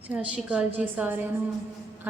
ਸਤਿ ਸ਼੍ਰੀ ਅਕਾਲ ਜੀ ਸਾਰਿਆਂ ਨੂੰ।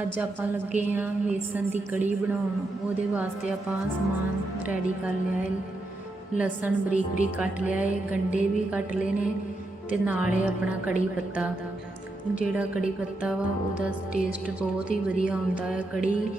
ਅੱਜ ਆਪਾਂ ਲੱਗੇ ਆਂ ਵੇਸਣ ਦੀ ਕੜੀ ਬਣਾਉਣ। ਉਹਦੇ ਵਾਸਤੇ ਆਪਾਂ ਸਮਾਨ ਰੈਡੀ ਕਰ ਲਿਆ ਹੈ। ਲਸਣ ਬਰੀਕ ਬਰੀਕ ਕੱਟ ਲਿਆ ਹੈ। ਗੰਡੇ ਵੀ ਕੱਟ ਲਏ ਨੇ ਤੇ ਨਾਲ ਆਪਣਾ ਕੜੀ ਪੱਤਾ। ਜਿਹੜਾ ਕੜੀ ਪੱਤਾ ਵਾ, ਉਹਦਾ ਟੇਸਟ ਬਹੁਤ ਹੀ ਵਧੀਆ ਆਉਂਦਾ ਹੈ। ਕੜੀ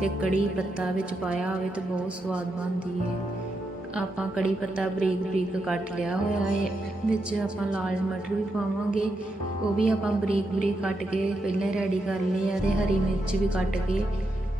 ਤੇ ਕੜੀ ਪੱਤਾ ਵਿੱਚ ਪਾਇਆ ਹੋਵੇ ਤੇ ਬਹੁਤ ਸਵਾਦ ਬਣਦੀ ਹੈ। ਆਪਾਂ ਕੜੀ ਪੱਤਾ ਬਰੀਕ ਬਰੀਕ ਕੱਟ ਲਿਆ ਹੋਇਆ ਹੈ ਵਿੱਚ ਆਪਾਂ ਲਾਲ ਮਟਰ ਵੀ ਪਾਵਾਂਗੇ। ਉਹ ਵੀ ਆਪਾਂ ਬਰੀਕ ਬਰੀਕ ਕੱਟ ਕੇ ਪਹਿਲਾਂ ਰੈਡੀ ਕਰ ਲਏ ਆ ਤੇ ਹਰੀ ਮਿਰਚ ਵੀ ਕੱਟ ਕੇ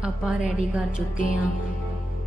ਆਪਾਂ ਰੈਡੀ ਕਰ ਚੁੱਕੇ ਆ।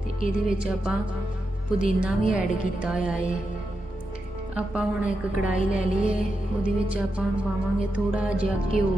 ਤੇ ਇਹਦੇ ਵਿੱਚ ਆਪਾਂ ਪੁਦੀਨਾ ਵੀ ਐਡ ਕੀਤਾ ਹੋਇਆ ਹੈ ਆਪਾਂ ਹੁਣ ਇੱਕ ਕੜਾਈ ਲੈ ਲਈਏ ਉਹਦੇ ਵਿੱਚ ਆਪਾਂ ਪਾਵਾਂਗੇ ਥੋੜਾ ਜਿਹਾ ਘਿਓ।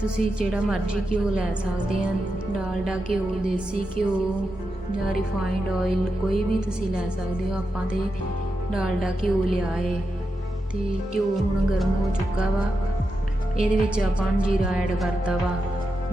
ਤੁਸੀਂ ਜਿਹੜਾ ਮਰਜ਼ੀ ਘਿਓ ਲੈ ਸਕਦੇ ਆ ਡਾਲਡਾ ਘਿਓ, ਦੇਸੀ ਘਿਓ ਜਾਂ ਰਿਫਾਈਨਡ ਆਇਲ ਕੋਈ ਵੀ ਤੁਸੀਂ ਲੈ ਸਕਦੇ ਹੋ, ਆਪਾਂ ਤੇ ਡਾਲਡਾ ਘਿਓ ਲਿਆ ਏ ਤੇ ਘਿਓ ਹੁਣ ਗਰਮ ਹੋ ਚੁੱਕਾ ਵਾ। ਇਹਦੇ ਵਿੱਚ ਆਪਾਂ ਜੀਰਾ ਐਡ ਕਰਤਾ ਵਾ।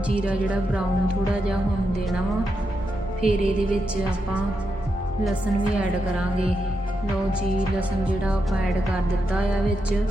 ਜੀਰਾ ਜਿਹੜਾ ਬਰਾਊਨ ਥੋੜਾ ਜਿਹਾ ਹੋਣ ਦੇਣਾ ਵਾ। ਫਿਰ ਇਹਦੇ ਵਿੱਚ ਆਪਾਂ ਲਸਣ ਵੀ ਐਡ ਕਰਾਂਗੇ। ਲਓ ਜੀ, ਲਸਣ ਜਿਹੜਾ ਆਪਾਂ ਐਡ ਕਰ ਦਿੱਤਾ ਆ ਵਿੱਚ।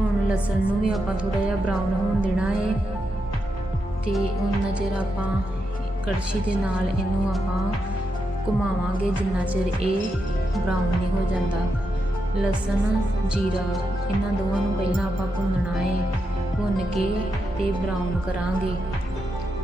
ਹੁਣ ਲਸਣ ਨੂੰ ਵੀ ਆਪਾਂ ਥੋੜਾ ਜਿਹਾ ਬਰਾਊਨ ਹੋਣ ਦੇਣਾ ਏ। ਤੇ ਉਹਨਾਂ ਚਿਰ ਆਪਾਂ ਕੜਛੀ ਦੇ ਨਾਲ ਇਹਨੂੰ ਆਪਾਂ ਘੁਮਾਵਾਂਗੇ ਜਿੰਨਾ ਚਿਰ ਇਹ ਬਰਾਊਨ ਨਹੀਂ ਹੋ ਜਾਂਦਾ। ਲਸਣ, ਜੀਰਾ, ਇਹਨਾਂ ਦੋਵਾਂ ਨੂੰ ਪਹਿਲਾਂ ਆਪਾਂ ਭੁੰਨਣਾ ਹੈ ਭੁੰਨ ਕੇ ਤੇ ਬਰਾਊਨ ਕਰਾਂਗੇ।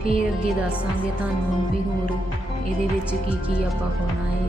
ਫਿਰ ਅੱਗੇ ਦੱਸਾਂਗੇ ਤੁਹਾਨੂੰ ਵੀ ਹੋਰ ਇਹਦੇ ਵਿੱਚ ਕੀ ਕੀ ਆਪਾਂ ਪਾਉਣਾ ਹੈ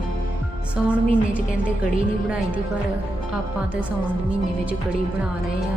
ਸੌਣ ਮਹੀਨੇ 'ਚ ਕਹਿੰਦੇ ਕੜੀ ਨਹੀਂ ਬਣਾਈ ਦੀ ਪਰ ਆਪਾਂ ਤੇ ਸੌਣ ਮਹੀਨੇ ਵਿੱਚ ਕੜੀ ਬਣਾ ਰਹੇ ਆ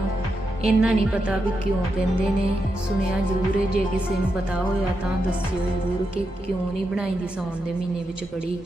ਇੰਨਾ ਨਹੀਂ ਪਤਾ ਵੀ ਕਿਉਂ ਕਹਿੰਦੇ ਨੇ। ਸੁਣਿਆ ਜ਼ਰੂਰ ਹੈ, ਜੇ ਕਿਸੇ ਨੂੰ ਪਤਾ ਹੋਇਆ ਤਾਂ ਦੱਸਿਓ ਜ਼ਰੂਰ ਕਿ ਕਿਉਂ ਨਹੀਂ ਬਣਾਈ ਦੀ ਸੌਣ ਦੇ ਮਹੀਨੇ ਵਿੱਚ ਕੜੀ।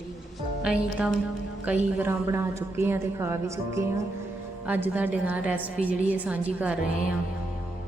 ਅਸੀਂ ਤਾਂ ਕਈ ਵਾਰਾਂ ਬਣਾ ਚੁੱਕੇ ਆ ਤੇ ਖਾ ਵੀ ਚੁੱਕੇ ਆ ਅੱਜ ਤੁਹਾਡੇ ਨਾਲ ਰੈਸਪੀ ਜਿਹੜੀ ਹੈ ਸਾਂਝੀ ਕਰ ਰਹੇ ਆ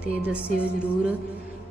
ਤੇ ਦੱਸਿਓ ਜ਼ਰੂਰ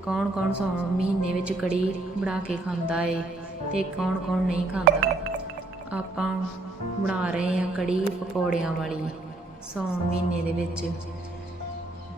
ਕੌਣ ਕੌਣ ਸੌਣ ਮਹੀਨੇ ਵਿੱਚ ਕੜੀ ਬਣਾ ਕੇ ਖਾਂਦਾ ਏ ਤੇ ਕੌਣ ਕੌਣ ਨਹੀਂ ਖਾਂਦਾ। ਆਪਾਂ ਬਣਾ ਰਹੇ ਆ ਕੜੀ ਪਕੌੜਿਆਂ ਵਾਲੀ ਸੌਣ ਮਹੀਨੇ ਦੇ ਵਿੱਚ।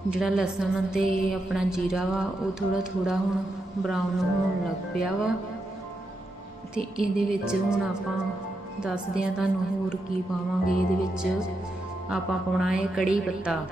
ਜਿਹੜਾ ਲਸਣ ਤੇ ਆਪਣਾ ਜੀਰਾ ਵਾ, ਉਹ ਥੋੜਾ ਥੋੜਾ ਹੁਣ ਬਰਾਊਨ ਹੋਣ ਲੱਗ ਪਿਆ ਵਾ। ਤੇ ਇਹਦੇ ਵਿੱਚ ਹੁਣ ਆਪਾਂ ਦੱਸਦੇ ਆ ਤੁਹਾਨੂੰ ਹੋਰ ਕੀ ਪਾਵਾਂਗੇ। ਇਹਦੇ ਵਿੱਚ ਆਪਾਂ ਪਾਉਣਾ ਹੈ ਕੜੀ ਪੱਤਾ,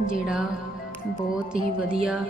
ਜਿਹੜਾ ਬਹੁਤ ਹੀ ਵਧੀਆ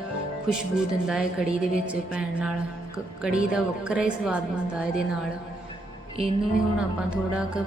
ਖੁਸ਼ਬੂ ਦਿੰਦਾ ਹੈ ਕੜੀ ਦੇ ਵਿੱਚ ਪੈਣ ਨਾਲ। ਕ- ਕੜੀ ਦਾ ਵੱਖਰਾ ਹੀ ਸਵਾਦ ਬਣਦਾ ਇਹਦੇ ਨਾਲ। ਇਹਨੂੰ ਵੀ ਹੁਣ ਆਪਾਂ ਥੋੜਾ ਕੁ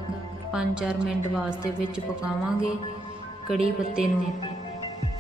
5-4 ਮਿੰਟ ਵਾਸਤੇ ਵਿੱਚ ਪਕਾਵਾਂਗੇ ਕੜੀ ਪੱਤੇ ਨੂੰ।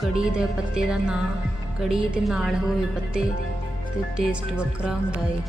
ਕੜੀ ਦੇ ਪੱਤੇ ਦਾ ਨਾਂ, ਕੜੀ ਤੇ ਨਾਲ ਹੋਵੇ ਪੱਤੇ ਤੇ ਟੇਸਟ ਵੱਖਰਾ ਹੁੰਦਾ ਏ,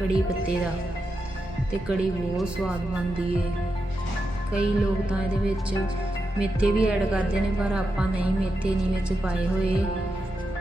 ਕੜੀ ਪੱਤੇ ਦਾ। ਤੇ ਕੜੀ ਬਹੁਤ ਸਵਾਦ ਬਣਦੀ ਏ। ਕਈ ਲੋਕ ਤਾਂ ਇਹਦੇ ਵਿੱਚ ਮੇਥੇ ਵੀ ਐਡ ਕਰਦੇ ਨੇ, ਪਰ ਆਪਾਂ ਨਹੀਂ, ਮੇਥੇ ਨਹੀਂ ਵਿੱਚ ਪਾਏ ਹੋਏ।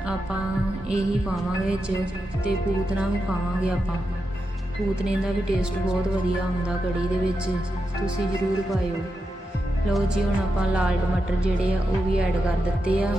ਆਪਾਂ ਇਹੀ ਪਾਵਾਂਗੇ ਵਿੱਚ ਤੇ ਪੂਤਨਾ ਵੀ ਪਾਵਾਂਗੇ ਆਪਾਂ। ਪੂਤਨੇ ਦਾ ਵੀ ਟੇਸਟ ਬਹੁਤ ਵਧੀਆ ਹੁੰਦਾ ਕੜੀ ਦੇ ਵਿੱਚ। ਤੁਸੀਂ ਜ਼ਰੂਰ ਪਾਇਓ। ਲਓ ਜੀ, ਹੁਣ ਆਪਾਂ ਲਾਲ ਟਮਾਟਰ ਜਿਹੜੇ ਆ, ਉਹ ਵੀ ਐਡ ਕਰ ਦਿੱਤੇ ਆ।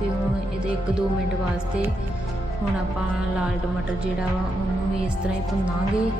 ਤੇ ਹੁਣ ਇਹਦੇ 1-2 ਮਿੰਟ ਵਾਸਤੇ ਹੁਣ ਆਪਾਂ ਲਾਲ ਟਮਾਟਰ ਜਿਹੜਾ ਵਾ, ਉਹਨੂੰ ਵੀ ਇਸ ਤਰ੍ਹਾਂ ਹੀ ਭੁੰਨਾਂਗੇ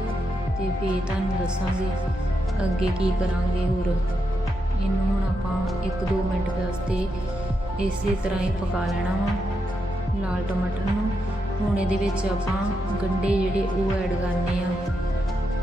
ਤੇ ਫੇਰ ਤੁਹਾਨੂੰ ਦੱਸਾਂਗੇ ਅੱਗੇ ਕੀ ਕਰਾਂਗੇ ਹੋਰ। ਇਹਨੂੰ ਹੁਣ ਆਪਾਂ 1-2 ਮਿੰਟ ਵਾਸਤੇ ਇਸੇ ਤਰ੍ਹਾਂ ਹੀ ਪਕਾ ਲੈਣਾ ਵਾ ਲਾਲ ਟਮਾਟਰ ਨੂੰ। ਹੁਣ ਇਹਦੇ ਵਿੱਚ ਆਪਾਂ ਗੰਡੇ ਜਿਹੜੇ ਉਹ ਐਡ ਕਰਨੇ ਆ।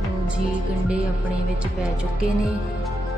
ਲਓ ਜੀ, ਗੰਡੇ ਆਪਣੇ ਵਿੱਚ ਪੈ ਚੁੱਕੇ ਨੇ।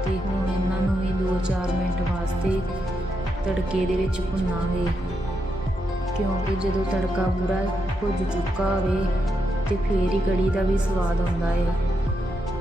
ਤੇ ਹੁਣ ਇਹਨਾਂ ਨੂੰ ਵੀ 2-4 ਮਿੰਟ ਵਾਸਤੇ ਤੜਕੇ ਦੇ ਵਿੱਚ ਭੁੰਨਾਂਗੇ। ਕਿਉਂਕਿ ਜਦੋਂ ਤੜਕਾ ਪੂਰਾ ਭੁੱਜ ਚੁੱਕਾ ਹੋਵੇ ਤੇ ਫੇਰ ਹੀ ਕੜੀ ਦਾ ਵੀ ਸਵਾਦ ਆਉਂਦਾ ਹੈ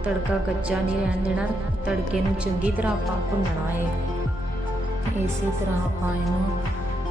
ਤੜਕਾ ਕੱਚਾ ਨਹੀਂ ਰਹਿਣ ਦੇਣਾ, ਤੜਕੇ ਨੂੰ ਚੰਗੀ ਤਰ੍ਹਾਂ ਆਪਾਂ ਭੁੰਨਣਾ ਹੈ ਇਸੇ ਤਰ੍ਹਾਂ ਆਪਾਂ ਇਹਨੂੰ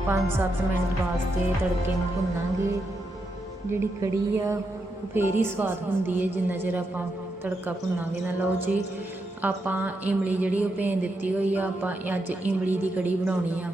5-7 ਮਿੰਟ ਵਾਸਤੇ ਤੜਕੇ ਨੂੰ ਭੁੰਨਾਂਗੇ। ਜਿਹੜੀ ਕੜੀ ਆ, ਉਹ ਫੇਰ ਹੀ ਸਵਾਦ ਹੁੰਦੀ ਹੈ ਜਿੰਨਾ ਚਿਰ ਆਪਾਂ ਤੜਕਾ ਭੁੰਨਾਂਗੇ ਨਾ। ਲਓ ਜੀ ਆਪਾਂ ਇਮਲੀ ਜਿਹੜੀ ਉਹ ਭੇਂ ਦਿੱਤੀ ਹੋਈ ਆ, ਆਪਾਂ ਅੱਜ ਇਮਲੀ ਦੀ ਕੜੀ ਬਣਾਉਣੀ ਆ।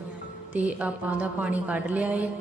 ਤੇ ਆਪਾਂ ਦਾ ਪਾਣੀ ਕੱਢ ਲਿਆ ਏ।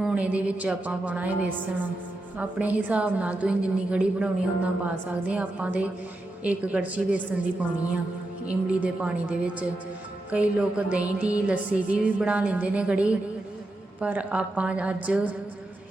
ਹੁਣ ਇਹਦੇ ਵਿੱਚ ਆਪਾਂ ਪਾਉਣਾ ਹੈ ਵੇਸਣ। ਆਪਣੇ ਹਿਸਾਬ ਨਾਲ ਤੁਸੀਂ ਜਿੰਨੀ ਕੜੀ ਬਣਾਉਣੀ ਉਨਾ ਪਾ ਸਕਦੇ ਆ। ਆਪਾਂ ਦੇ ਇੱਕ ਕੜਛੀ ਵੇਸਣ ਦੀ ਪਾਉਣੀ ਆ ਇਮਲੀ ਦੇ ਪਾਣੀ ਦੇ ਵਿੱਚ। ਕਈ ਲੋਕ ਦਹੀਂ ਦੀ, ਲੱਸੀ ਦੀ ਵੀ ਬਣਾ ਲੈਂਦੇ ਨੇ ਕੜੀ। ਪਰ ਆਪਾਂ ਅੱਜ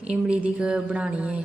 ਇਮਲੀ ਦੀ ਕ- ਬਣਾਣੀ ਹੈ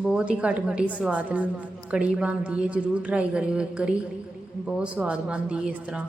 ਬਹੁਤ ਹੀ ਘੱਟ ਮਿੱਠੀ ਸਵਾਦ ਕੜੀ ਬਣਦੀ ਹੈ ਜਰੂਰ ਟਰਾਈ ਕਰਿਓ ਇੱਕ ਵਾਰੀ। ਬਹੁਤ ਸਵਾਦ ਬਣਦੀ ਇਸ ਤਰ੍ਹਾਂ।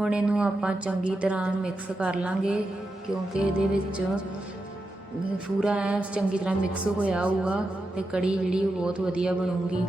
ਹੁਣ ਇਹਨੂੰ ਆਪਾਂ ਚੰਗੀ ਤਰ੍ਹਾਂ ਮਿਕਸ ਕਰ ਲਾਂਗੇ, ਕਿਉਂਕਿ ਇਹਦੇ ਵਿੱਚ ਪੂਰਾ ਐ ਚੰਗੀ ਤਰ੍ਹਾਂ ਮਿਕਸ ਹੋਇਆ ਹੋਊਗਾ ਤੇ ਕੜੀ ਜਿਹੜੀ ਉਹ ਬਹੁਤ ਵਧੀਆ ਬਣੂਗੀ।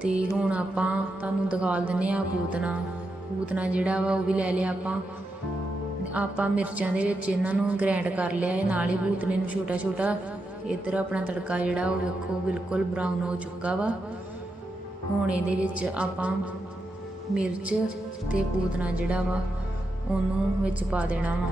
ਤੇ ਹੁਣ ਆਪਾਂ ਤੁਹਾਨੂੰ ਦਿਖਾ ਦਿੰਨੇ ਆ ਪੂਤਨਾ। ਪੂਤਨਾ ਜਿਹੜਾ ਵਾ ਉਹ ਵੀ ਲੈ ਲਿਆ ਆਪਾਂ। ਆਪਾਂ ਮਿਰਚਾਂ ਦੇ ਵਿੱਚ ਇਹਨਾਂ ਨੂੰ ਗ੍ਰਾਈਂਡ ਕਰ ਲਿਆ। ਹੈ ਨਾਲ ਹੀ ਪੂਤਨੇ ਨੂੰ ਛੋਟਾ ਛੋਟਾ ਇੱਧਰ ਆਪਣਾ ਤੜਕਾ ਜਿਹੜਾ ਉਹ ਵੇਖੋ ਬਿਲਕੁਲ ਬਰਾਊਨ ਹੋ ਚੁੱਕਾ ਵਾ। ਹੁਣ ਇਹਦੇ ਵਿੱਚ ਆਪਾਂ ਮਿਰਚ ਤੇ ਪੂਤਨਾ ਜਿਹੜਾ ਵਾ, ਉਹਨੂੰ ਵਿੱਚ ਪਾ ਦੇਣਾ ਵਾ।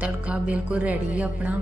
ਤੜਕਾ ਬਿਲਕੁਲ ਰੈਡੀ ਆ ਆਪਣਾ।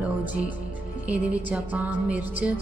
ਲਓ ਜੀ, ਇਹਦੇ ਵਿੱਚ ਆਪਾਂ ਮਿਰਚ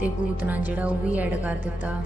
ਤੇ ਪੂਤਨਾ ਜਿਹੜਾ ਉਹ ਵੀ ਐਡ ਕਰ ਦਿੱਤਾ।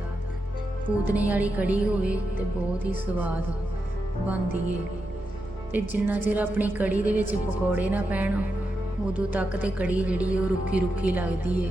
ਪੂਤਨੇ ਵਾਲੀ ਕੜੀ ਹੋਵੇ ਤੇ ਬਹੁਤ ਹੀ ਸਵਾਦ ਬਣਦੀ ਏ। ਤੇ ਜਿੰਨਾ ਚਿਰ ਆਪਣੀ ਕੜੀ ਦੇ ਵਿੱਚ ਪਕੌੜੇ ਨਾ ਪੈਣ, ਉਦੋਂ ਤੱਕ ਤੇ ਕੜੀ ਜਿਹੜੀ ਉਹ ਰੁੱਖੀ ਰੁੱਖੀ ਲੱਗਦੀ ਏ।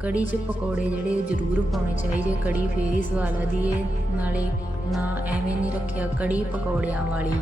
ਕੜੀ 'ਚ ਪਕੌੜੇ ਜਿਹੜੇ ਜ਼ਰੂਰ ਪਾਉਣੇ ਚਾਹੀਦੇ, ਕੜੀ ਫੇਰ ਹੀ ਸਵਾਦ ਲੱਗਦੀ ਏ, ਨਾਲੇ ਨਾ ਐਵੇਂ ਨਹੀਂ ਰੱਖਿਆ ਕੜੀ ਪਕੌੜਿਆਂ ਵਾਲੀ।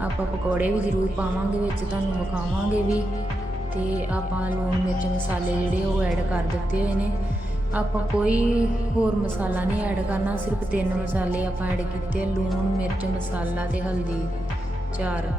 ਆਪਾਂ ਪਕੌੜੇ ਵੀ ਜ਼ਰੂਰ ਪਾਵਾਂਗੇ, ਵਿੱਚ ਤੁਹਾਨੂੰ ਵਿਖਾਵਾਂਗੇ ਵੀ, ਤੇ ਆਪਾਂ ਲੂਣ ਮਿਰਚ ਮਸਾਲੇ ਜਿਹੜੇ ਉਹ ਐਡ ਕਰ ਦਿੱਤੇ ਹੋਏ ਨੇ। ਆਪਾਂ ਕੋਈ ਹੋਰ ਮਸਾਲਾ ਨਹੀਂ ਐਡ ਕਰਨਾ, ਸਿਰਫ ਤਿੰਨ ਮਸਾਲੇ ਆਪਾਂ ਐਡ ਕੀਤੇ ਲੂਣ, ਮਿਰਚ, ਮਸਾਲਾ ਤੇ ਹਲਦੀ, ਚਾਰ।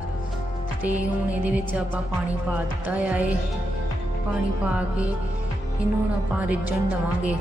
ਤੇ ਹੁਣ ਇਹਦੇ ਵਿੱਚ ਆਪਾਂ ਪਾਣੀ ਪਾ ਦਿੱਤਾ ਆ ਇਹ। ਪਾਣੀ ਪਾ ਕੇ ਇਹਨੂੰ ਹੁਣ ਆਪਾਂ ਰਿੱਝਣ ਦਵਾਂਗੇ।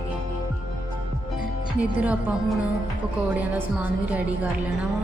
ਇੱਧਰ ਆਪਾਂ ਹੁਣ ਪਕੌੜਿਆਂ ਦਾ ਸਮਾਨ ਵੀ ਰੈਡੀ ਕਰ ਲੈਣਾ ਵਾ।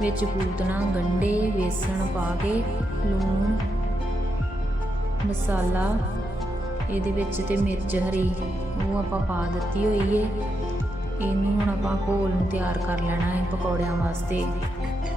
ਵਿੱਚ ਪੂਤਨਾ ਗੰਢੇ ਵੇਸਣ ਪਾ ਕੇ, ਲੂਣ, ਮਸਾਲਾ, ਇਹਦੇ ਵਿੱਚ ਤੇ ਮਿਰਚ ਹਰੀ, ਉਹ ਆਪਾਂ ਪਾ ਦਿੱਤੀ ਹੋਈ ਏ। ਇਹਨੂੰ ਹੁਣ ਆਪਾਂ ਘੋਲ ਨੂੰ ਤਿਆਰ ਕਰ ਲੈਣਾ ਹੈ ਪਕੌੜਿਆਂ ਵਾਸਤੇ।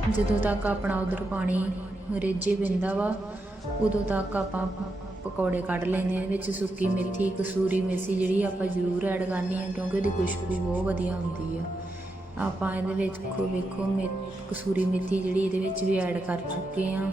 ਜਦੋਂ ਤੱਕ ਆਪਣਾ ਉਧਰ ਪਾਣੀ ਰਿੱਝੇ ਪੈਂਦਾ ਵਾ, ਉਦੋਂ ਤੱਕ ਆਪਾਂ ਪਕੌੜੇ ਕੱਢ ਲੈਣੇ ਇਹਦੇ ਵਿੱਚ ਸੁੱਕੀ ਮੇਥੀ ਕਸੂਰੀ ਮੇਥੀ ਜਿਹੜੀ ਆਪਾਂ ਜ਼ਰੂਰ ਐਡ ਕਰਨੀ ਹੈ, ਕਿਉਂਕਿ ਉਹਦੀ ਖੁਸ਼ਬੂ ਬਹੁਤ ਵਧੀਆ ਹੁੰਦੀ ਆ। ਆਪਾਂ ਇਹਦੇ ਵਿੱਚ ਖੋ, ਵੇਖੋ ਮੇ ਕਸੂਰੀ ਮੇਥੀ ਜਿਹੜੀ ਇਹਦੇ ਵਿੱਚ ਵੀ ਐਡ ਕਰ ਚੁੱਕੇ ਆ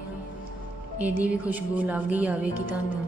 ਇਹਦੀ ਵੀ ਖੁਸ਼ਬੂ ਲੱਗ ਹੀ ਆਵੇਗੀ ਤੁਹਾਨੂੰ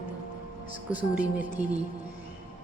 ਕਸੂਰੀ ਮੇਥੀ ਦੀ।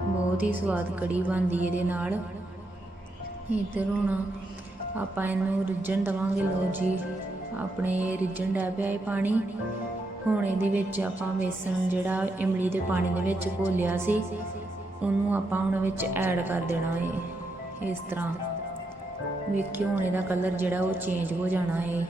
ਬਹੁਤ ਹੀ ਸਵਾਦ ਕੜੀ ਬਣਦੀ ਇਹਦੇ ਨਾਲ। ਇੱਧਰ ਹੁਣ ਆਪਾਂ ਇਹਨੂੰ ਰਿੱਝਣ ਦਵਾਂਗੇ ਲੋ ਜੀ, ਆਪਣੇ ਰਿੱਝਣ ਡੈ ਪਿਆ ਇਹ ਪਾਣੀ। ਹੁਣ ਇਹਦੇ ਵਿੱਚ ਆਪਾਂ ਵੇਸਣ ਜਿਹੜਾ ਇਮਲੀ ਦੇ ਪਾਣੀ ਦੇ ਵਿੱਚ ਘੋਲਿਆ ਸੀ, ਉਹਨੂੰ ਆਪਾਂ ਹੁਣ ਵਿੱਚ ਐਡ ਕਰ ਦੇਣਾ ਏ। ਇਸ ਤਰ੍ਹਾਂ। ਵੇਖਿਓ ਹੁਣ ਇਹਦਾ ਕਲਰ ਜਿਹੜਾ ਉਹ ਚੇਂਜ ਹੋ ਜਾਣਾ ਏ।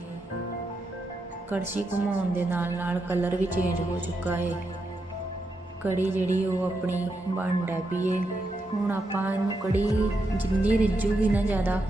ਕੜਛੀ ਘੁਮਾਉਣ ਦੇ ਨਾਲ ਨਾਲ ਕਲਰ ਵੀ ਚੇਂਜ ਹੋ ਚੁੱਕਾ ਹੈ ਕੜੀ ਜਿਹੜੀ ਉਹ ਆਪਣੀ ਬਣ ਡੈ ਪਈ ਏ। ਹੁਣ ਆਪਾਂ ਇਹਨੂੰ ਕੜੀ ਜਿੰਨੀ ਰਿੱਝੂਗੀ ਨਾ ਜ਼ਿਆਦਾ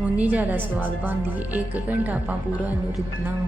ਉਨੀ ਜ਼ਿਆਦਾ ਸਵਾਦ ਬਣਦੀ ਏ। ਇੱਕ ਘੰਟਾ ਆਪਾਂ ਪੂਰਾ ਇਹਨੂੰ ਰਿੱਝਣਾ ਵਾ।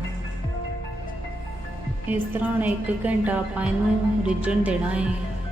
ਇਸ ਤਰ੍ਹਾਂ ਹੁਣ ਇੱਕ ਘੰਟਾ ਆਪਾਂ ਇਹਨੂੰ ਰਿੱਝਣ ਦੇਣਾ ਏ।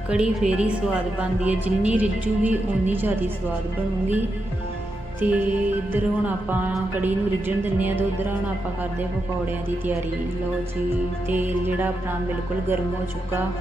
ਕੜੀ ਫੇਰ ਹੀ ਸਵਾਦ ਬਣਦੀ ਹੈ ਜਿੰਨੀ ਰਿੱਝੂਗੀ ਉਨੀ ਜ਼ਿਆਦਾ ਸਵਾਦ ਬਣੂਗੀ। ਤੇ ਇੱਧਰ ਹੁਣ ਆਪਾਂ ਕੜੀ ਨੂੰ ਰਿੱਝਣ ਦਿੰਨੇ ਆ ਤੇ ਉਧਰ ਹੁਣ ਆਪਾਂ ਕਰਦੇ ਆ ਪਕੌੜਿਆਂ ਦੀ ਤਿਆਰੀ। ਲਓ ਜੀ, ਤੇਲ ਜਿਹੜਾ ਆਪਣਾ ਬਿਲਕੁਲ ਗਰਮ ਹੋ ਚੁੱਕਾ।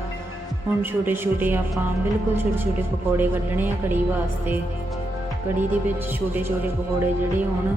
ਹੁਣ ਛੋਟੇ ਛੋਟੇ ਆਪਾਂ ਬਿਲਕੁਲ ਛੋਟੇ ਛੋਟੇ ਪਕੌੜੇ ਕੱਢਣੇ ਆ ਕੜੀ ਵਾਸਤੇ। ਕੜੀ ਦੇ ਵਿੱਚ ਛੋਟੇ ਛੋਟੇ ਪਕੌੜੇ ਜਿਹੜੇ ਹੋਣ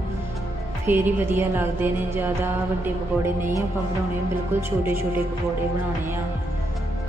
ਫਿਰ ਹੀ ਵਧੀਆ ਲੱਗਦੇ ਨੇ, ਜ਼ਿਆਦਾ ਵੱਡੇ ਪਕੌੜੇ ਨਹੀਂ ਆਪਾਂ ਬਣਾਉਣੇ, ਬਿਲਕੁਲ ਛੋਟੇ ਛੋਟੇ ਪਕੌੜੇ ਬਣਾਉਣੇ ਆ।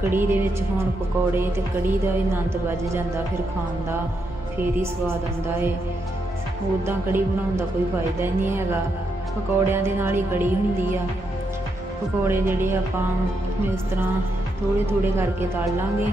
ਕੜੀ ਦੇ ਵਿੱਚ ਹੁਣ ਪਕੌੜੇ ਤੇ ਕੜੀ ਦਾ ਵੀ ਆਨੰਦ ਵੱਜ ਜਾਂਦਾ, ਫਿਰ ਖਾਣ ਦਾ ਫਿਰ ਹੀ ਸਵਾਦ ਆਉਂਦਾ ਏ। ਉੱਦਾਂ ਕੜੀ ਬਣਾਉਣ ਦਾ ਕੋਈ ਫਾਇਦਾ ਹੀ ਨਹੀਂ ਹੈਗਾ। ਪਕੌੜਿਆਂ ਦੇ ਨਾਲ ਹੀ ਕੜੀ ਹੁੰਦੀ ਆ। ਪਕੌੜੇ ਜਿਹੜੇ ਆਪਾਂ ਇਸ ਤਰ੍ਹਾਂ ਥੋੜੇ ਥੋੜੇ ਕਰਕੇ ਤਲ ਲਾਂਗੇ।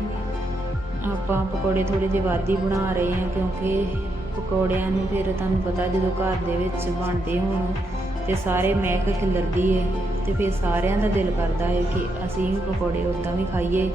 ਆਪਾਂ ਪਕੌੜੇ ਥੋੜੇ ਜਿਹੇ ਵੱਧ ਹੀ ਬਣਾ ਰਹੇ ਹਾਂ ਕਿਉਂਕਿ ਪਕੌੜਿਆਂ ਨੂੰ ਫਿਰ ਤੁਹਾਨੂੰ ਪਤਾ ਜਦੋਂ ਘਰ ਦੇ ਵਿੱਚ ਬਣਦੇ ਹੋਣ ਤੇ ਸਾਰੇ ਮਹਿਕ ਖਿਲਰਦੀ ਏ ਤੇ ਫਿਰ ਸਾਰਿਆਂ ਦਾ ਦਿਲ ਕਰਦਾ ਹੈ ਕਿ ਅਸੀਂ ਵੀ ਪਕੌੜੇ ਉਦਾਂ ਵੀ ਖਾਈਏ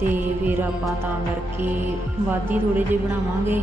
ਤੇ ਫਿਰ ਆਪਾਂ ਤਾਂ ਕਰਕੇ ਵੱਧ ਹੀ ਥੋੜੇ ਜਿਹੇ ਬਣਾਵਾਂਗੇ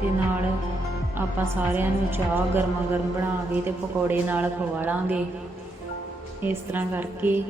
ਤੇ ਨਾਲ ਆਪਾਂ ਸਾਰਿਆਂ ਨੂੰ ਚਾਹ ਗਰਮਾ ਗਰਮ ਬਣਾ ਕੇ ਤੇ ਪਕੌੜੇ ਨਾਲ ਖਵਾ ਲਾਂਗੇ ਇਸ ਤਰ੍ਹਾਂ ਕਰਕੇ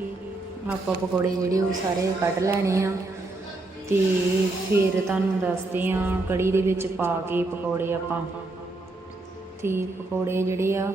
ਆਪਾਂ ਪਕੌੜੇ ਜਿਹੜੇ ਉਹ ਸਾਰੇ ਕੱਢ ਲੈਣੇ ਆ। ਤੇ ਫਿਰ ਤੁਹਾਨੂੰ ਦੱਸਦੇ ਆ ਕੜੀ ਦੇ ਵਿੱਚ ਪਾ ਕੇ ਪਕੌੜੇ ਆਪਾਂ। ਤੇ ਪਕੌੜੇ ਜਿਹੜੇ ਆ,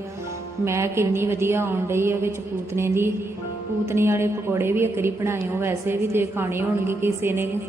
ਮੈਂ ਕਿੰਨੀ ਵਧੀਆ ਆਉਣ ਡਈ ਆ ਵਿੱਚ ਪੂਤਨੇ ਦੀ। ਪੂਤਨੇ ਵਾਲੇ ਪਕੌੜੇ ਵੀ ਇੱਕ ਬਣਾਏ ਹੋ ਵੈਸੇ ਵੀ ਜੇ ਖਾਣੇ ਹੋਣਗੇ ਕਿਸੇ ਨੇ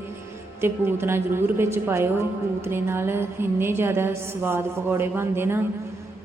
ਤੇ ਪੂਤਨਾ ਜ਼ਰੂਰ ਵਿੱਚ ਪਾਇਓ। ਪੂਤਨੇ ਨਾਲ ਇੰਨੇ ਜ਼ਿਆਦਾ ਸਵਾਦ ਪਕੌੜੇ ਬਣਦੇ ਨਾ,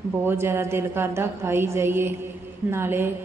ਬਹੁਤ ਜ਼ਿਆਦਾ ਦਿਲ ਕਰਦਾ ਖਾਈ ਜਾਈਏ। ਨਾਲੇ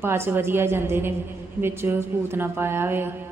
ਪਾਚ ਵਧੀਆ ਜਾਂਦੇ ਨੇ ਵਿੱਚ ਪੂਤਨਾ ਪਾਇਆ ਹੋਇਆ।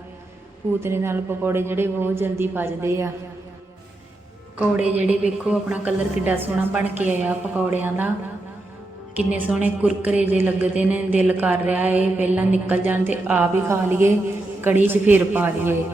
ਪੂਤਨੇ ਨਾਲ ਪਕੌੜੇ ਜਿਹੜੇ ਬਹੁਤ ਜਲਦੀ ਪਚਦੇ ਆ। ਪਕੌੜੇ ਜਿਹੜੇ ਵੇਖੋ, ਆਪਣਾ ਕਲਰ ਕਿੱਡਾ ਸੋਹਣਾ ਬਣ ਕੇ ਆਇਆ ਪਕੌੜਿਆਂ ਦਾ। ਕਿੰਨੇ ਸੋਹਣੇ ਕੁਰਕਰੇ ਜੇ ਲੱਗਦੇ ਨੇ, ਦਿਲ ਕਰ ਰਿਹਾ ਏ, ਪਹਿਲਾਂ ਨਿਕਲ ਜਾਣ ਤੇ ਆਪ ਹੀ ਖਾ ਲਈਏ, ਕੜੀ 'ਚ ਫੇਰ ਪਾ ਲਈਏ।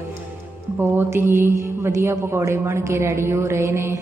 ਬਹੁਤ ਹੀ ਵਧੀਆ ਪਕੌੜੇ ਬਣ ਕੇ ਰੈਡੀ ਹੋ ਰਹੇ ਨੇ।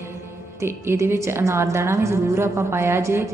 ਤੇ ਇਹਦੇ ਵਿੱਚ ਅਨਾਰਦਾਣਾ ਵੀ ਜ਼ਰੂਰ ਆਪਾਂ ਪਾਇਆ ਜੇ।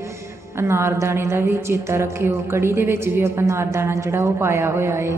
ਅਨਾਰਦਾਣੇ ਦਾ ਵੀ ਚੇਤਾ ਰੱਖਿਓ, ਕੜੀ ਦੇ ਵਿੱਚ ਵੀ ਆਪਾਂ ਅਨਾਰਦਾਣਾ ਜਿਹੜਾ ਉਹ ਪਾਇਆ ਹੋਇਆ ਏ।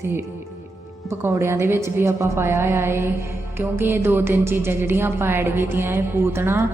ਤੇ ਪਕੌੜਿਆਂ ਦੇ ਵਿੱਚ ਵੀ ਆਪਾਂ ਪਾਇਆ ਹੋਇਆ ਏ, ਕਿਉਂਕਿ ਇਹ ਦੋ ਤਿੰਨ ਚੀਜ਼ਾਂ ਜਿਹੜੀਆਂ ਆਪਾਂ ਐਡ ਕੀਤੀਆਂ ਏ, ਪੂਤਣਾ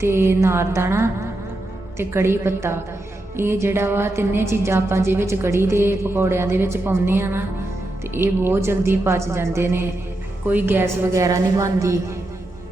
ਤੇ ਨਾਰਦਾਣਾ ਤੇ ਕੜੀ ਪੱਤਾ। ਇਹ ਜਿਹੜਾ ਵਾ ਤਿੰਨੇ ਚੀਜ਼ਾਂ ਆਪਾਂ ਜੇ ਵਿੱਚ ਕੜੀ ਦੇ ਪਕੌੜਿਆਂ ਦੇ ਵਿੱਚ ਪਾਉਂਦੇ ਆ ਨਾ, ਤੇ ਇਹ ਬਹੁਤ ਜਲਦੀ ਪਚ ਜਾਂਦੇ ਨੇ, ਕੋਈ ਗੈਸ ਵਗੈਰਾ ਨਹੀਂ ਬਣਦੀ।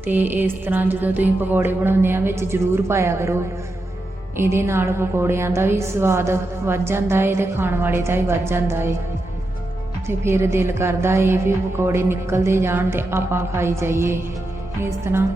ਤੇ ਇਸ ਤਰ੍ਹਾਂ ਜਦੋਂ ਤੁਸੀਂ ਪਕੌੜੇ ਬਣਾਉਂਦੇ ਆ, ਵਿੱਚ ਜ਼ਰੂਰ ਪਾਇਆ ਕਰੋ। ਇਹਦੇ ਨਾਲ ਪਕੌੜਿਆਂ ਦਾ ਵੀ ਸਵਾਦ ਵੱਧ ਜਾਂਦਾ ਏ ਤੇ ਖਾਣ ਵਾਲੇ ਦਾ ਵੀ ਵੱਧ ਜਾਂਦਾ ਏ। ਤੇ ਫਿਰ ਦਿਲ ਕਰਦਾ ਏ ਵੀ ਪਕੌੜੇ ਨਿਕਲਦੇ ਜਾਣ ਤੇ ਆਪਾਂ ਖਾਈ ਜਾਈਏ। ਇਸ ਤਰ੍ਹਾਂ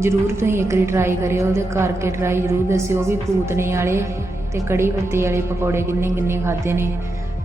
ਜ਼ਰੂਰ ਤੁਸੀਂ ਇੱਕ ਵਾਰੀ ਟਰਾਈ ਕਰਿਓ ਤੇ ਕਰਕੇ ਟਰਾਈ ਜ਼ਰੂਰ ਦੱਸਿਓ ਵੀ ਪੂਤਨੇ ਵਾਲੇ ਤੇ ਕੜੀ ਪੱਤੇ ਵਾਲੇ ਪਕੌੜੇ ਕਿੰਨੇ ਕਿੰਨੇ ਖਾਦੇ ਨੇ।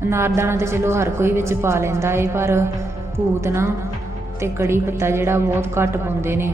ਅਨਾਰਦਾਣਾ ਤੇ ਚਲੋ ਹਰ ਕੋਈ ਵਿੱਚ ਪਾ ਲੈਂਦਾ ਏ, ਪਰ ਪੂਤਨਾ ਤੇ ਕੜੀ ਪੱਤਾ ਜਿਹੜਾ ਬਹੁਤ ਘੱਟ ਪਾਉਂਦੇ ਨੇ।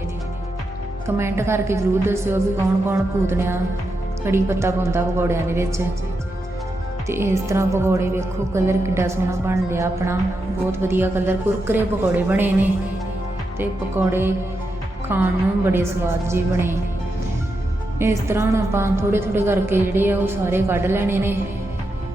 ਕਮੈਂਟ ਕਰਕੇ ਜ਼ਰੂਰ ਦੱਸਿਓ ਵੀ ਕੌਣ ਕੌਣ ਪੂਤਨਿਆ ਕੜੀ ਪੱਤਾ ਪਾਉਂਦਾ ਪਕੌੜਿਆਂ ਦੇ ਵਿੱਚ। ਤੇ ਇਸ ਤਰ੍ਹਾਂ ਪਕੌੜੇ ਵੇਖੋ, ਕਲਰ ਕਿੱਡਾ ਸੋਹਣਾ ਬਣ ਲਿਆ ਆਪਣਾ। ਬਹੁਤ ਵਧੀਆ ਕਲਰ, ਕੁਰਕਰੇ ਪਕੌੜੇ ਬਣੇ ਨੇ। ਤੇ ਪਕੌੜੇ ਖਾਣ ਨੂੰ ਬੜੇ ਸਵਾਦ ਜੀ ਬਣੇ। ਇਸ ਤਰ੍ਹਾਂ ਹੁਣ ਆਪਾਂ ਥੋੜੇ ਥੋੜੇ ਕਰਕੇ ਜਿਹੜੇ ਆ, ਉਹ ਸਾਰੇ ਕੱਢ ਲੈਣੇ ਨੇ।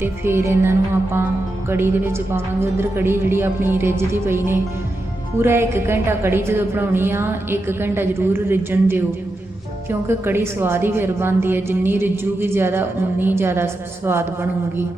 ਤੇ ਫਿਰ ਇਹਨਾਂ ਨੂੰ ਆਪਾਂ ਕੜੀ ਦੇ ਵਿੱਚ ਪਾਵਾਂਗੇ। ਉਧਰ ਕੜੀ ਜਿਹੜੀ ਆਪਣੀ ਰਿੱਝਦੀ ਪਈ ਨੇ। ਪੂਰਾ 1 ਘੰਟਾ ਕੜੀ ਜਦੋਂ ਬਣਾਉਣੀ ਆ 1 ਘੰਟਾ ਜ਼ਰੂਰ ਰਿੱਝਣ ਦਿਓ। ਕਿਉਂਕਿ ਕੜੀ ਸਵਾਦ ਹੀ ਫਿਰ ਬਣਦੀ ਹੈ, ਜਿੰਨੀ ਰਿੱਝੂਗੀ ਜ਼ਿਆਦਾ ਉਨੀ ਜ਼ਿਆਦਾ ਸਵਾਦ ਬਣੂਗੀ।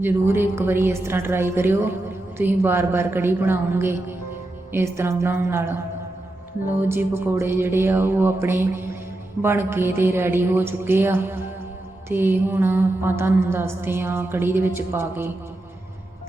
ਜ਼ਰੂਰ ਇੱਕ ਵਾਰੀ ਇਸ ਤਰ੍ਹਾਂ ਟਰਾਈ ਕਰਿਓ, ਤੁਸੀਂ ਬਾਰ-ਬਾਰ ਕੜੀ ਬਣਾਉਂਗੇ ਇਸ ਤਰ੍ਹਾਂ ਬਣਾਉਣ ਨਾਲ। ਲੋ ਜੀ, ਪਕੌੜੇ ਜਿਹੜੇ ਆ, ਉਹ ਆਪਣੇ ਬਣ ਕੇ ਤੇ ਰੈਡੀ ਹੋ ਚੁੱਕੇ ਆ। ਤੇ ਹੁਣ ਆਪਾਂ ਤੁਹਾਨੂੰ ਦੱਸਦੇ ਆ ਕੜੀ ਦੇ ਵਿੱਚ ਪਾ ਕੇ।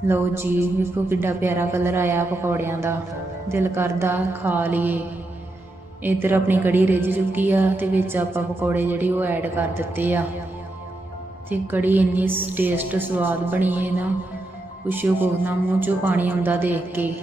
ਲਓ ਜੀ, ਵੇਖੋ ਕਿੱਡਾ ਪਿਆਰਾ ਕਲਰ ਆਇਆ ਪਕੌੜਿਆਂ ਦਾ। ਦਿਲ ਕਰਦਾ ਖਾ ਲਈਏ। ਇੱਧਰ ਆਪਣੀ ਕੜੀ ਰਿੱਝ ਚੁੱਕੀ ਆ ਤੇ ਵਿੱਚ ਆਪਾਂ ਪਕੌੜੇ ਜਿਹੜੀ ਉਹ ਐਡ ਕਰ ਦਿੱਤੇ ਆ। ਤੇ ਕੜੀ ਇੰਨੀ ਟੇਸਟ ਸਵਾਦ ਬਣੀ ਹੈ ਨਾ ਪੁੱਛੋ ਕੋ ਨਾ ਮੂੰਹ ਚੋਂ ਪਾਣੀ ਆਉਂਦਾ ਦੇਖ ਕੇ।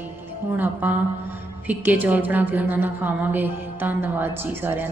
ਹੁਣ ਆਪਾਂ ਫਿੱਕੇ ਚੌਲ ਬਣਾ ਕੇ ਉਹਨਾਂ ਨਾਲ ਖਾਵਾਂਗੇ। ਧੰਨਵਾਦ ਜੀ ਸਾਰਿਆਂ ਦਾ।